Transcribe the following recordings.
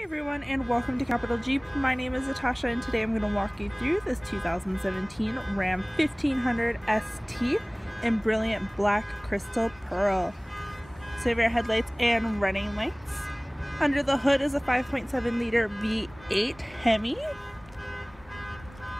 Hey everyone and welcome to Capital Jeep. My name is Natasha and today I'm going to walk you through this 2017 Ram 1500 ST in brilliant black crystal pearl. Savior headlights and running lights. Under the hood is a 5.7 liter V8 Hemi.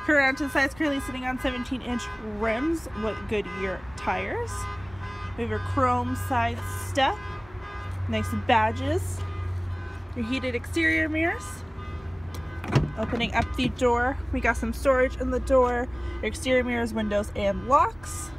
Current sides currently sitting on 17 inch rims with Goodyear tires. We have a chrome side step, nice badges, your heated exterior mirrors. Opening up the door, we got some storage in the door, your exterior mirrors, windows, and locks.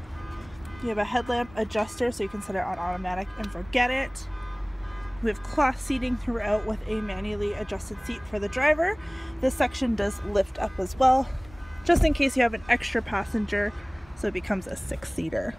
You have a headlamp adjuster so you can set it on automatic and forget it. We have cloth seating throughout with a manually adjusted seat for the driver. This section does lift up as well, just in case you have an extra passenger, so it becomes a six-seater.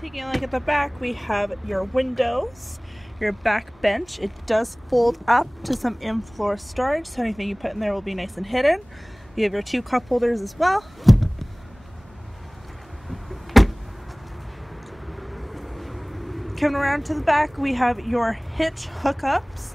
Taking a look at the back, we have your windows, your back bench. It does fold up to some in-floor storage, so anything you put in there will be nice and hidden. You have your two cup holders as well. Coming around to the back, we have your hitch hookups,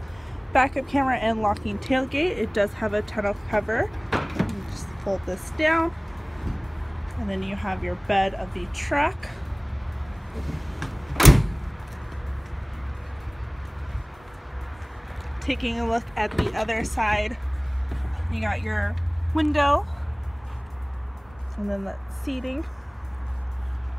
backup camera and locking tailgate. It does have a tonneau cover. just fold this down. And then you have your bed of the truck. Taking a look at the other side, you got your window and then the seating.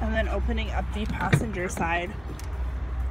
And then opening up the passenger side.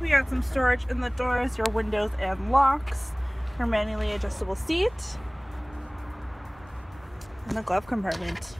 We got some storage in the doors, your windows and locks, your manually adjustable seat, and the glove compartment.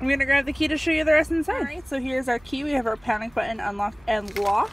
I'm gonna grab the key to show you the rest inside. Alright, so here's our key. We have our panic button unlock and lock.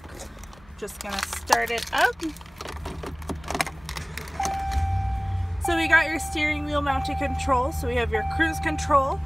Just gonna start it up. So we got your steering wheel mounted control. So we have your cruise control,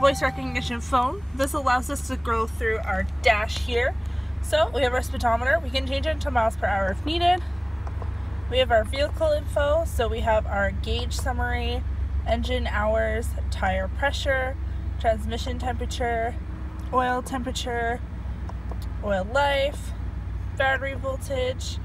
voice recognition phone. This allows us to go through our dash here. So we have our speedometer. We can change it to miles per hour if needed. We have our vehicle info. So we have our gauge summary, engine hours, tire pressure, transmission temperature, oil temperature, oil life, battery voltage.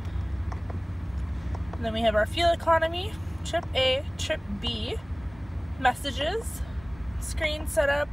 And then we have our fuel economy, trip A, trip B, messages, screen setup,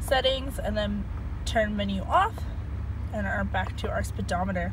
settings, and then turn menu off, and are back to our speedometer.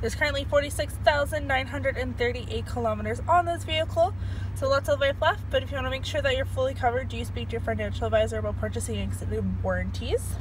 There's currently 46,938 kilometers on this vehicle, so lots of life left, but if you want to make sure that you're fully covered, do you speak to your financial advisor about purchasing extended warranties.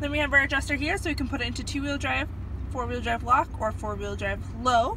Then we have our adjuster here, so we can put it into two-wheel drive, four-wheel drive lock, or four-wheel drive low.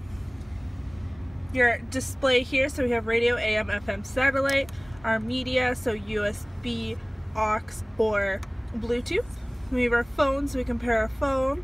Your display here, so we have radio, AM, FM, satellite, our media, so USB, aux, or Bluetooth. We have our phone, so we pair our phone,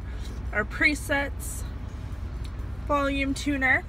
our presets, volume tuner.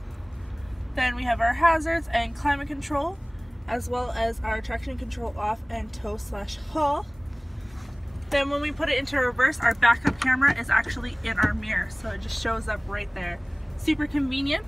Then we have our hazards and climate control, as well as our traction control off and tow slash haul. Then when we put it into reverse, our backup camera is actually in our mirror, so it just shows up right there. Super convenient.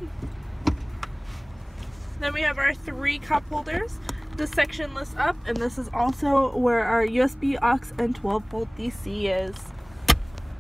Then we have our three cup holders this section lists up and this is also where our USB aux and 12 volt DC is.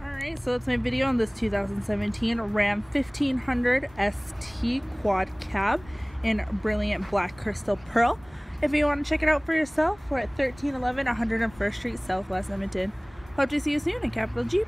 Alright, so that's my video on this 2017 Ram 1500 ST Quad Cab in brilliant black crystal pearl. If you want to check it out for yourself, we're at 1311 101st Street Southwest Edmonton. Hope to see you soon in Capital Jeep.